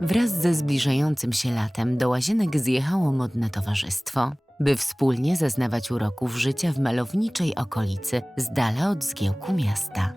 Wraz ze zbliżającym się latem do łazienek zjechało modne towarzystwo, by wspólnie zaznawać uroków życia w malowniczej okolicy z dala od zgiełku miasta.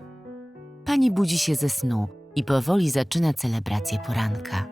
Pani budzi się ze snu i powoli zaczyna celebrację poranka.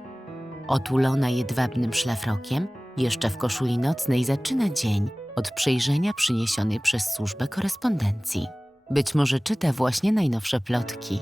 Otulona jedwabnym szlafrokiem, jeszcze w koszuli nocnej zaczyna dzień od przejrzenia przyniesionej przez służbę korespondencji. Być może czyta właśnie najnowsze plotki,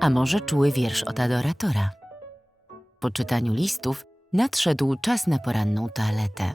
a może czuły wiersz od adoratora. Po czytaniu listów nadszedł czas na poranną toaletę.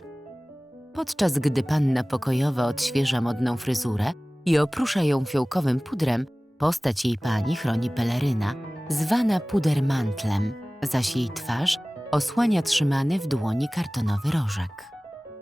Podczas gdy panna pokojowa odświeża modną fryzurę i oprusza ją fiołkowym pudrem, postać jej pani chroni peleryna, zwana pudermantlem, zaś jej twarz osłania trzymany w dłoni kartonowy rożek.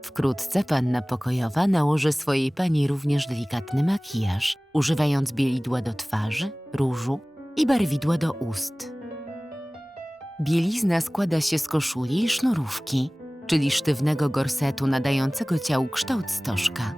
Wkrótce panna pokojowa nałoży swojej pani również delikatny makijaż, używając bielidła do twarzy, różu i barwidła do ust. Bielizna składa się z koszuli i sznurówki, czyli sztywnego gorsetu nadającego ciału kształt stożka.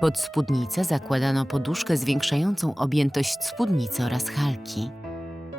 Pod spódnicę zakładano poduszkę zwiększającą objętość spódnicy oraz halki.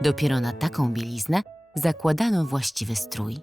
Dopiero na taką bieliznę zakładano właściwy strój.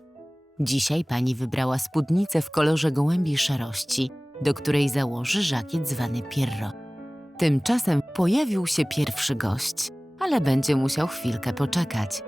Dzisiaj pani wybrała spódnicę w kolorze gołębiej szarości, do której założy żakiet zwany pierro. Tymczasem pojawił się pierwszy gość, ale będzie musiał chwilkę poczekać.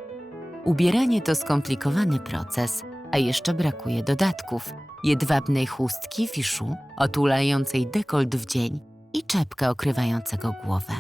Ubieranie to skomplikowany proces, a jeszcze brakuje dodatków: jedwabnej chustki fiszu, otulającej dekolt w dzień i czepka okrywającego głowę.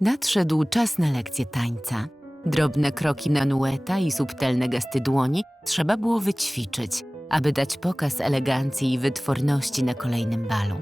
Nadszedł czas na lekcję tańca. Drobne kroki nanueta i subtelne gesty dłoni trzeba było wyćwiczyć, aby dać pokaz elegancji i wytworności na kolejnym balu.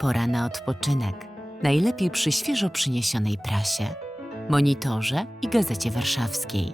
Pora na odpoczynek, najlepiej przy świeżo przyniesionej prasie, monitorze i gazecie warszawskiej.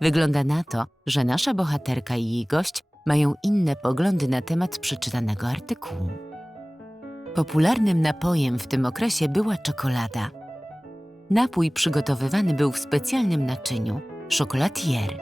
Wygląda na to, że nasza bohaterka i jej gość mają inne poglądy na temat przeczytanego artykułu. Popularnym napojem w tym okresie była czekolada. Napój przygotowywany był w specjalnym naczyniu chocolatier.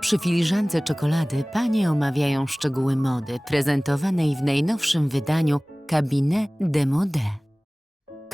Przy filiżance czekolady panie omawiają szczegóły mody prezentowanej w najnowszym wydaniu Cabinet de Mode.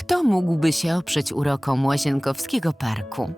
Kto mógłby się oprzeć urokom Łazienkowskiego Parku?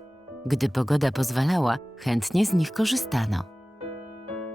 Gdy pogoda pozwalała, chętnie z nich korzystano.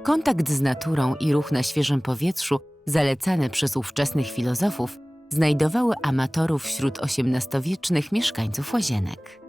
Kontakt z naturą i ruch na świeżym powietrzu, zalecane przez ówczesnych filozofów, znajdowały amatorów wśród XVIII-wiecznych mieszkańców łazienek.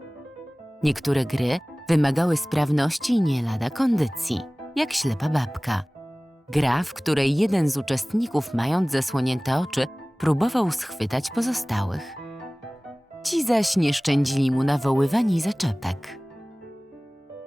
Niektóre gry wymagały sprawności i nie lada kondycji, jak ślepa babka. Gra, w której jeden z uczestników, mając zasłonięte oczy, próbował schwytać pozostałych. Ci zaś nie szczędzili mu nawoływań i zaczepek.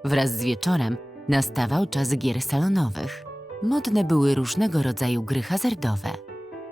Wraz z wieczorem nastawał czas gier salonowych. Modne były różnego rodzaju gry hazardowe.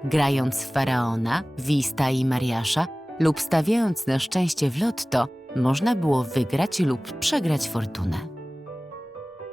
Grając w faraona, wista i mariasza lub stawiając na szczęście w lotto, można było wygrać lub przegrać fortunę.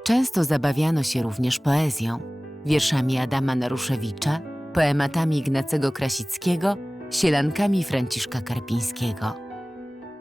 Często zabawiano się również poezją, wierszami Adama Naruszewicza, poematami Ignacego Krasickiego, sielankami Franciszka Karpińskiego.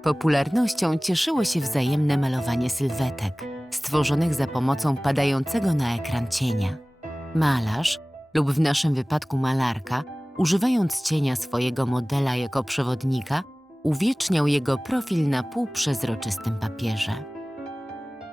Popularnością cieszyło się wzajemne malowanie sylwetek, stworzonych za pomocą padającego na ekran cienia. Malarz, lub w naszym wypadku malarka, używając cienia swojego modela jako przewodnika, uwieczniał jego profil na półprzezroczystym papierze.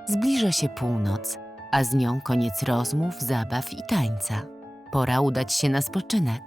Zbliża się północ, a z nią koniec rozmów, zabaw i tańca. Pora udać się na spoczynek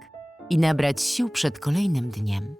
i nabrać sił przed kolejnym dniem.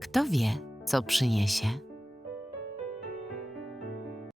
Kto wie, co przyniesie.